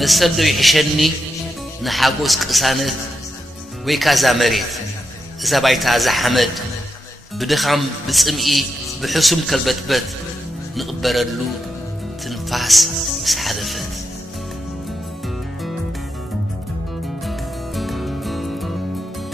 مسلو يحشني نحاقوس قسانت ويكازا مريت إذا بايتا ذا حمد بدخام بصمئي بحسم نقبر اللو تنفاس بس حدفت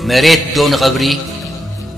مريت دون غبري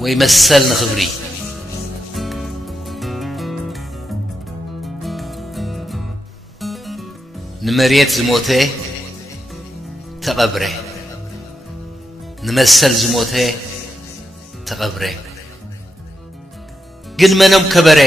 ويمثل نغبري ወይ መሰል ንኽብሪ ንመሬት ዝሞተ ተቐብረ ንመሰል ዝሞተ ተቐብረ ግን መኖም ከበረ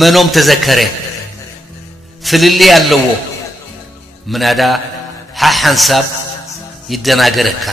መኖም ተዘከረ ፍልሊ ኣለዎ ምናዳ ሓ ሓንሳብ ይደናገረካ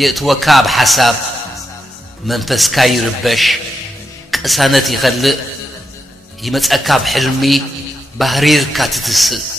የእትወካ ኣብ ሓሳብ መንፈስካ ይርበሽ ቅሳነት ይኸልእ ይመጸካ ኣብ ሕልሚ ባህሪርካ ትትስእ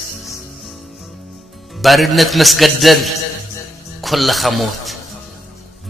ባርነት መስገደል ኰለኻ ሞት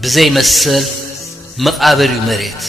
ብዘይመሰል መቓብር እዩ መሬት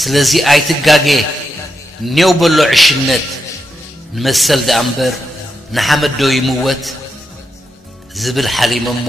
ስለዚ ኣይትጋጌ ኔው በሎ ዕሽነት ንመሰል ደኣ እምበር ንሓመድ ዶ ይምወት ዝብል ሓሊመ እሞ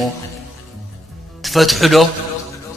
ትፈትሑ ዶ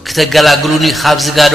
ክተገላግሉኒ ካብ ዝጋዶ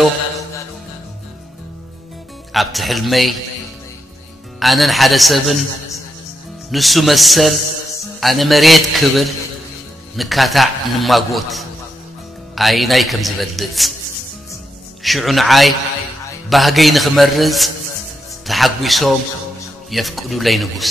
ኣብቲ ሕልመይ ኣነን ሓደ ሰብን ንሱ መሰል ኣነ መሬት ክብል ንካታዕ ንማጎት ኣይናይ ከም ዝበልጽ ሽዑ ንዓይ ባህገይ ንኽመርጽ ተሓጒሶም የፍቅዱለይ ንጉስ።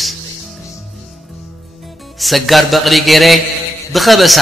ሰጋር በቕሊ ገይረ ብኸበሳ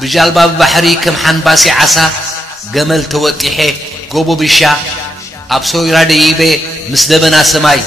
ብጃልባ ብባሕሪ ከም ሓንባሲ ዓሳ ገመል ተወጢሐ ጎቦ ብሻ ኣብ ሶይራ ደይቤ ምስ ደበና ሰማይ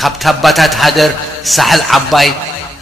ካብታ ኣባታት ሃገር ሳሕል ዓባይ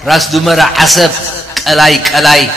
راس دمر عسب قلاي قلاي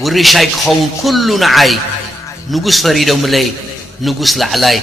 وريشاي كون كل نعاي نقص فريدو ملي نقص لعلاي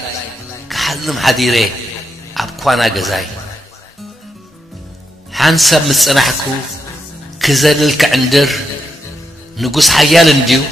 كحلم حديري أبقوانا قزاي. حانسا مصنحكو كزلل كعندر نقص حيال انديو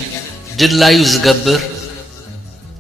دلايو زقبر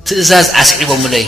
تئزاز عسعبو ملي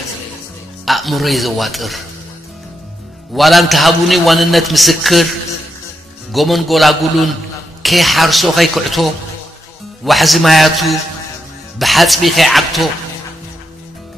أأمري زواتر ولا انتهبوني واننت مسكر قومن قلاقلون كي حرسو خي كعتو وحزي ماياتو بحاتبي خي عبتو.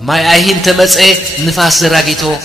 ماي آهين تمسئ نفاس راقيتو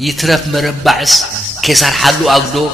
يترف مربعس كيسار حلو أقدو.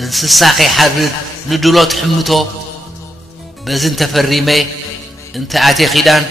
انسسا خي حرد ندلو تحمتو بزن تفريمي انت آتي خيدان.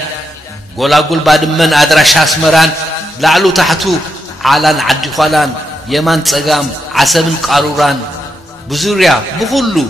قلاقل بعد من أدرش أسمران. لعلو تحتو. علان عدي خلان يمان تسقام. عسب قاروران. بزوريا بغلو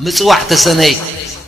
مصواع تسني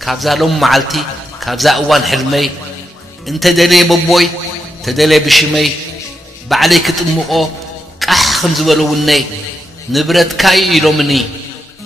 كابزا لوم معلتي كابزا اوان حلمي انت دلي ببوي تدلي بشمي بعليك كتمقو كح كم زبلوني نبرت كاي لومني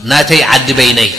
ناتي عد بيني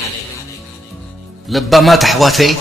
لبما تحواتي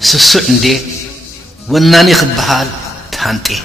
سسو عندي وناني خبهال تانتي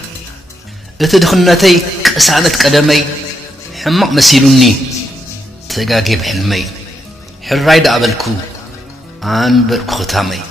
اتدخنتي قسانت قدمي حمق مسيلوني ተጋጌብ ሕልመይ ሕራይ ዳኣበልኩ ኣንበርኩ ኽታመይ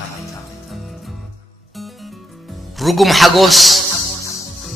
ርጉም ሓጎስ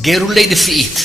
ገይሩለይ ድፍኢት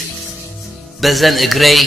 በዘን እግረይ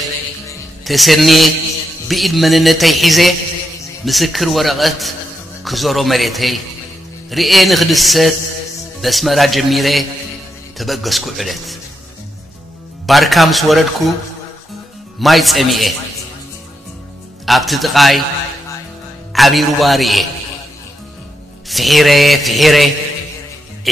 ተሰኒየ ብኢድ መንነተይ ሒዘ ምስክር ወረቐት ክዞሮ መሬተይ ርኤ ንኽድሰት በስመራ ጀሚረ ተበገስኩ ዕለት ባርካ ምስ ወረድኩ ማይ ጸሚኤ ኣብቲ ጥቓይ ዓብዪ ሩባ ርኤ ፍሒረ ፍሒረ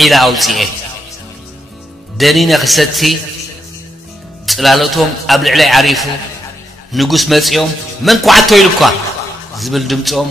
ዒላ ኣውፂኤ ደኒነ ክሰቲ ጽላለቶም ኣብ ልዕለይ ዓሪፉ ንጉስ መጺኦም መን ኳዓቶ ኢልኳ ዝብል ድምፆም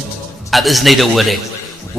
ኣብ እዝነይ ደወለ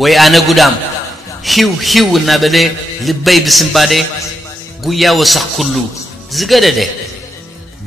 ወይ ኣነ ጉዳም ሂው ሂው እናበለ ልበይ ብስምባደ ጉያ ወሰኽ ኩሉ ዝገደደ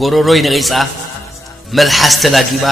ጎረሮይ ነቒፃ መልሓስ ተላጊባ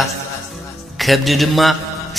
ከብዲ ድማ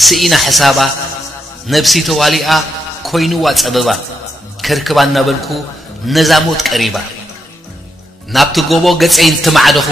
ስኢና ሕሳባ ነብሲ ተዋሊኣ ኮይኑዋ ጸበባ ከርክባ እናበልኩ ነዛ ሞት ቀሪባ ናብቲ ጎቦ ገጸይ እንትማዕደኹ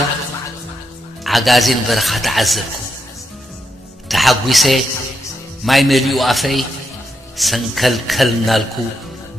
ዓጋዜን በረኻ ተዓዘብኩ ተሓጒሰ ማይ መሊኡ ኣፈይ ሰንከልከል እናልኩ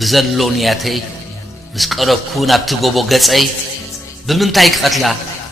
ብዘሎ ንያተይ ምስ ቀረብኩ ናብቲ ጎቦ ገጸይ ብምንታይ ክቐትላ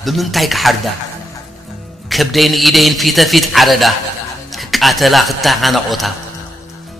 ብምንታይ ክሓርዳ كبدين إيدين فيتا فيت عردا كاتلا ختا عنا قوتا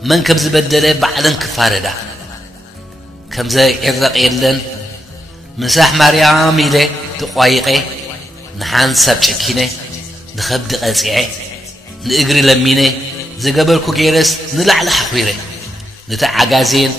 من كم زبدله بعلن كفاردا كم زي إرق يلن مساح مريم إلي تقويقي نحن سب شكيني نخبد قسيعي نقري لميني زي قبل كوكيرس نلعل حقويري نتا عقازين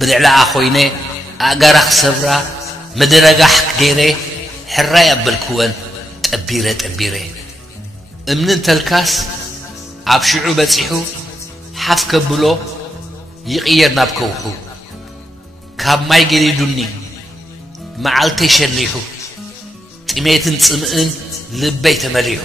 بدعلا أخويني أقرخ سبرا مدرقح كديري حرا يقبلكوان تأبيري تأبيري እምኒ እንተልካስ ኣብ ሽዑ በፂሑ ሓፍ ከብሎ ይቕየር ናብ ከውሑ ካብ ማይ ገዲዱኒ መዓልተይ ሸሊሑ ጥሜትን ጽምእን ልበይ ተመሊሑ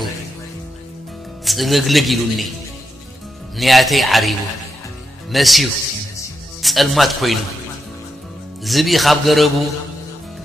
ጽልግልግ ኢሉኒ ንያተይ ዓሪቡ መሲሁ ጸልማት ኮይኑ ዝብኢ ካብ ገረቡ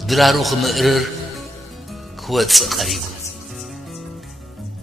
ድራሩ ክምእርር ክወፅእ ቀሪቡ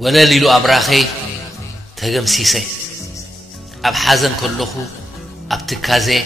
ولا ليلو أبراخي تجم سيسي. أب حزن كلخو أب تكازي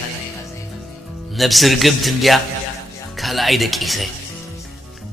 نبس رقبت انديا كالا عيدك إيسي.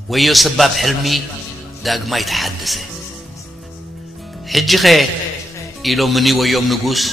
ويو سباب حلمي داق ما يتحدثي. حجيخي إلو مني ويوم نقوس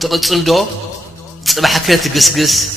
تقتل دو صباحك تقسقس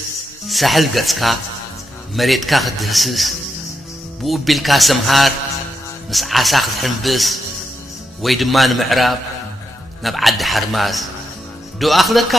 سحل قسكا مريتكا خدهسس كاسم هار مس عساخ تحنبس ወይ ድማ ንምዕራብ ናብ ዓዲ ሓርማዝ ዶ ኣኽለካ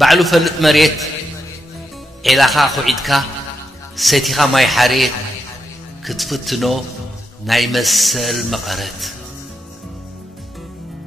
ባዕሉ ፈልጥ መሬት ዒላኻ ኹዒድካ ሰቲኻ ማይ ሓሬት ክትፍትኖ ናይ መሰል መቐረት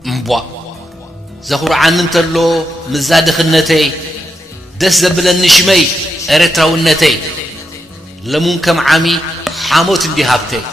እምቧ ዘኹርዓኒ እንተሎ ምዛ ድኽነተይ ደስ ዘብለኒ ሽመይ ኤረትራውነተይ ለሙን ከም ዓሚ ሓሞት እንዲህ ሃብተይ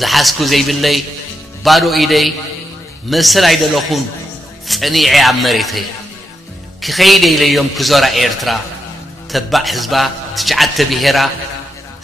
ዝሓስኩ ዘይብለይ ባዶ ኢደይ መሰል ኣይደለኹን ጸኒዐ ኣብ መሬተይ ክኸይደ ኢለዮም ክዞራ ኤርትራ ተባዕ ሕዝባ ትሽዓተ ብሄራ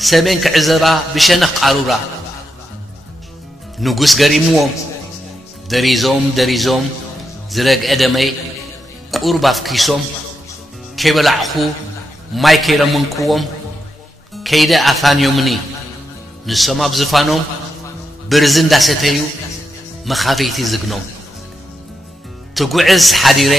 ሰሜን ክዕዘባ ብሸነኽ ቃሩራ ንጉስ ገሪምዎም ደሪዞም ደሪዞም ዝረግአ ደመይ ቁርብ ኣፍኪሶም ከይበላዕኹ ማይ ከይለምንክዎም ከይደ ኣፋንዮምኒ ንሶም ኣብ ዝፋኖም ብርዚ እንዳሰተዩ መኻፈይቲ ዝግኖም ትጉዕዝ ሓዲረ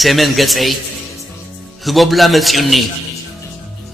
ሰሜን ገጸይ ህቦብላ መጺኡኒ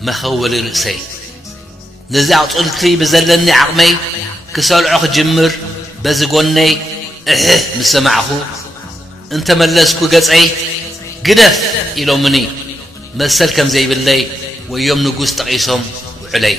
መኸወሊ ርእሰይ ነዚ ኣቕጽልቲ ብዘለኒ ዓቕመይ ክሰልዖ ክጅምር በዚ ጐነይ እሕህ ምስ ሰማዕኹ እንተመለስኩ ገጸይ ግደፍ ኢሎምኒ መሰል ከም ዘይብለይ ወዮም ንጉስ ጠቒሶም ውዕለይ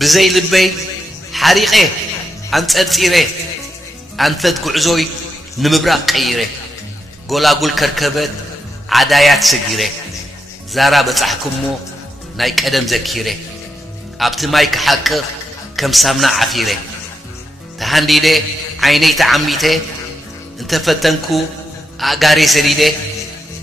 ብዘይ ልበይ ሓሪቐ ኣንጸርጺረ ኣንፈት ጉዕዞይ ንምብራቕ ቀይረ ጐላጉል ከርከበት ዓዳያት ሰጊረ ዛራ በጻሕኩሞ ናይ ቀደም ዘኪረ ኣብቲ ማይ ክሓቅቕ ከም ሳምና ዓፊረ ተሃንዲደ ዓይነይ ተዓሚተ እንተፈተንኩ ኣእጋሬ ሰዲደ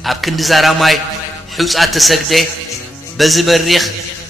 ኣብ ክንዲ ዛራ ማይ ሕውፃት ተሰግደ በዚ በሪኽ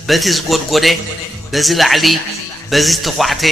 በቲ ዝጐድጐደ በዚ ላዕሊ በዚ ዝተኳዕተ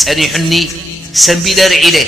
ጸኒሑኒ سنبيد رعيله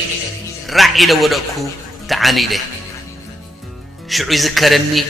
رعيله ودكو تعانيله شعو يذكرني؟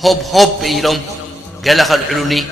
هوب هوب إلهم قال العلوني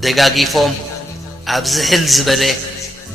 دقاقي فوم أبزحل زبلة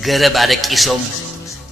قرب على كيسوم.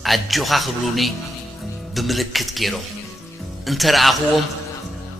أجوها خبروني بملكت كيرو. أنت رأخوهم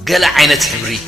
قال عينة حبري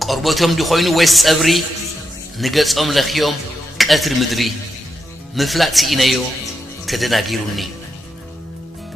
قربتهم دخوينو ويس أبري؟ نقصهم لخيوم كاتر مدري. مفلات سئينيو تدناقيروني.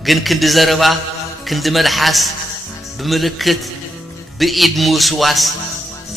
ግን ክንዲ ዘረባ ክንዲ መልሓስ ብምልክት ብኢድ ምውስዋስ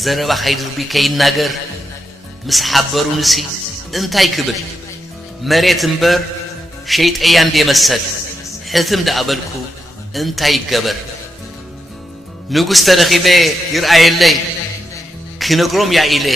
ዘረባ ኸይድርቢ ከይናገር ምስ ሓበሩ ንሲ እንታይ ክብል መሬት እምበር ሸይጠያ እንደ መሰል ሕትም ደኣበልኩ እንታይ ይገበር ንጉሥ ተረኺበ ይርአየለይ ክነግሮም ያ ኢለ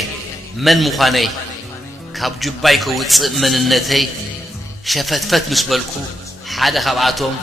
መን ምዃነይ ካብ ጁባይ ከውፅእ መንነተይ ሸፈትፈት ምስ በልኩ ሓደ ካብኣቶም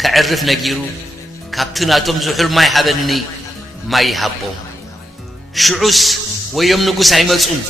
ከዕርፍ ነጊሩ ካብቲ ናቶም ዝሑል ማይ ሃበኒ ማይ ይሃቦም ሽዑስ ወዮም ንጉሥ ኣይመፁን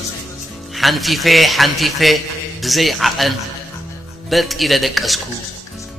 ሓንፊፌ ሓንፊፌ ብዘይ ዓቐን በጥ ኢለ ደቀስኩ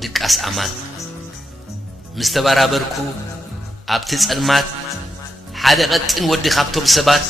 ድቃስ ኣማን ምስ ተባራበርኩ ኣብቲ ጸልማት ሓደ ቐጢን ወዲ ካብቶም ሰባት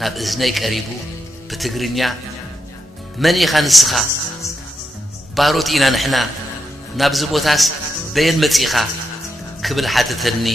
ናብ እዝነይ ቀሪቡ ብትግርኛ መን ኢኻ ንስኻ ባሮት ኢና ንሕና ናብዚ ቦታስ በየን መጺኻ ክብል ሓተተኒ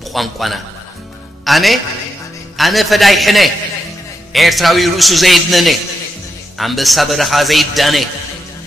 ብቋንቋና ኣነ ኣነ ፈዳይ ሕነ ኤርትራዊ ርእሱ ዘይድነነ ኣንበሳ በረኻ ዘይዳነ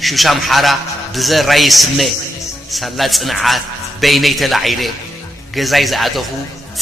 ሹሻም ሓራ ብዘራ ይስነ ሳላ ጽንዓት በይነይ ተላዒለ ገዛይ ዝኣተኹ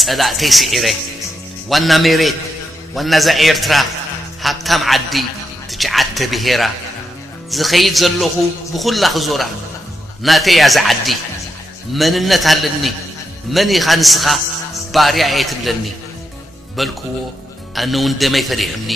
ጸላእተይ ስዒረ ዋና መሬት ዋና ዛ ኤርትራ ሃብታም ዓዲ ትሽዓተ ብሄራ ዝኸይድ ዘለኹ ብኹላ ክዞራ ናተይ እያ ዓዲ መንነት ኣለኒ መን ኢኻ ንስኻ ባርያ እየ ትብለኒ በልክዎ ኣነ እውን ደመይ ፈሪሑኒ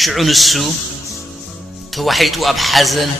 ሽዑ ንሱ ተዋሒጡ ኣብ ሓዘን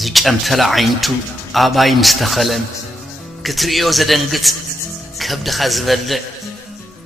ዝጨምተላ ዓይንቱ ኣባይ ምስ ተኸለን ክትርእዮ ዘደንግጽ ከብድኻ ዝበልዕ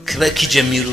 ክበኪ ጀሚሩ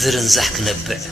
ዝርንዛሕ ክነብዕ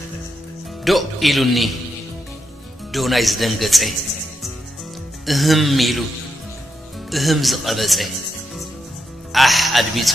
ዶ ኢሉኒ ዶ ናይ ዝደንገጸ እህም ኢሉ እህም ዝቐበጸ ኣሕ ኣድሚጹ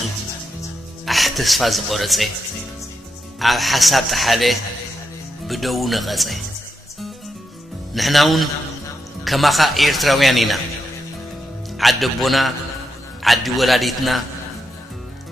ኣሕ ተስፋ ዝቖረጸ ኣብ ሓሳብ ጠሓለ ብደው ነቐጸ ንሕና እውን ከማኻ ኤርትራውያን ኢና ዓዲ ኣቦና ዓዲ ወላዲትና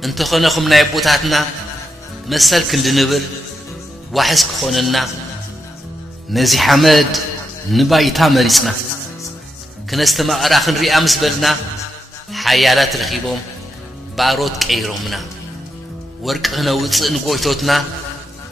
እንተኾነኹም ናይ ኣቦታትና መሰል ክንድንብል ዋሕስ ክኾነና ነዚ ሓመድ ንባይታ መሪፅና ክነስተማቕራ ክንሪኣ ምስ በልና ሓያላት ረኺቦም ባሮት ቀይሮምና ወርቂ ክነውፅእ ንጐይቶትና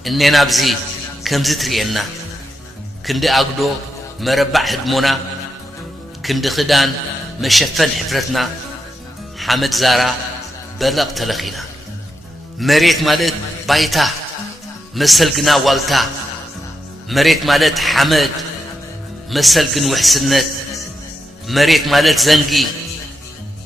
እኔና ብዚ ከምዚ ትርየና ክንዲ ኣግዶ መረባዕ ሕድሞና ክንዲ ክዳን መሸፈን ሕፍረትና ሓመድ ዛራ በለቕ ተለኺና መሬት ማለት ባይታ መሰል ግና ዋልታ መሬት ማለት ሓመድ መሰል ግን ውሕስነት መሬት ማለት ዘንጊ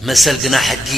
መሰል ግና ሕጊ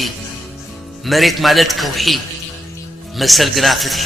መሬት ማለት ከውሒ መሰል ግና ፍትሒ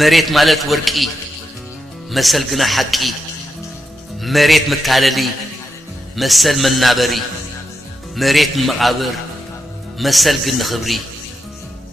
መሬት ማለት ወርቂ መሰል ግና ሓቂ መሬት መታለሊ መሰል መናበሪ መሬት ንመቓብር መሰል ግን ንኽብሪ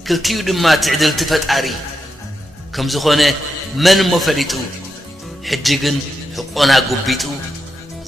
ክልቲኡ ድማ ትዕድልቲ ፈጣሪ ከም ዝኾነ መን እሞ ፈሊጡ ሕጂ ግን ሕቆና ጉቢጡ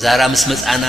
ዛራ ምስ መጻና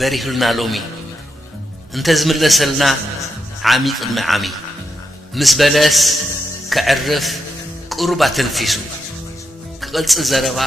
በሪሁልና ሎሚ እንተ ዝምለሰልና ዓሚ ቅድሚ ዓሚ ምስ በለስ ክዕርፍ ቁሩብ ኣተንፊሱ ክቕልጽል ዘረባ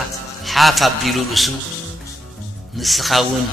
ሓፍ ኣቢሉ ርእሱ ንስኻ እውን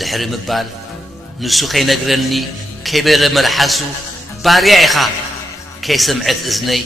ድሕሪ ምባል ንሱ ከይነግረኒ ከይበለ መልሓሱ ባርያ ኢኻ ከይሰምዐት እዝነይ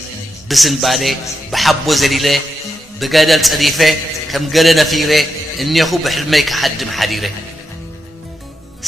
ብስንባሌ ብሓቦ ዘሊለ ብገደል ጸዲፈ ከም ገለ ነፊረ እኔኹ ብሕልመይ ክሓድም ሓዲረ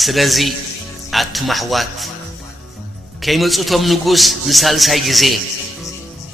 ስለዚ ኣቱም ኣሕዋት ከይመጹቶም ንጉስ ንሳልሳይ ግዜ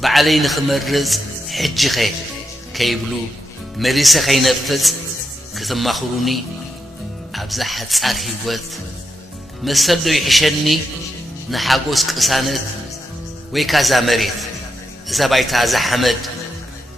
ባዕለይ ንኽመርጽ ሕጂኸ ከይብሉ መሊሰ ኸይነፍጽ ክትማኽሩኒ ኣብዛ ሓጻር ህይወት መሰል ዶ ይሕሸኒ ንሓጐስ ቅሳነት ወይ ካዛ መሬት እዛ ባይታ እዛ ሓመድ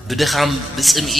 ብድኻም ብጽምኢ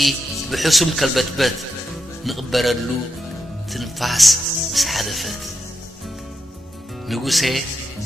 ብሕሱም ከልበትበት ንቕበረሉ ትንፋስ ምስ ሓለፈት ንጉሴ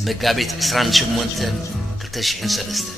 መጋቢት 28 2003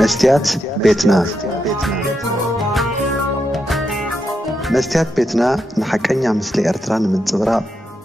መስትያት ቤትና መስትያት ቤትና ንሓቀኛ ምስሊ ኤርትራ ንምንፅብራቕ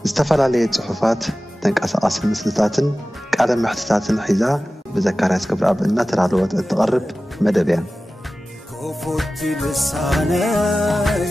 ዝተፈላለየ ጽሑፋት ተንቀሳቐሲ ምስልታትን ቃለ ምሕትታትን ሒዛ ብዘካርያስ ክብረኣብ እናተዳለወት እትቐርብ መደብ እያ ክፉቲ ልሳነይ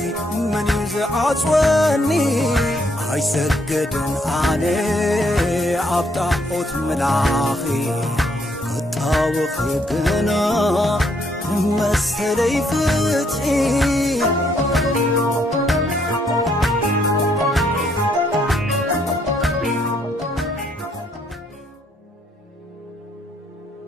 መን እዩ ዝዓፅወኒ ኣይሰገድን ኣነ ኣብ ጣዖት መላኺ ክጣውኺ ግና መሰለይ ፍትሒ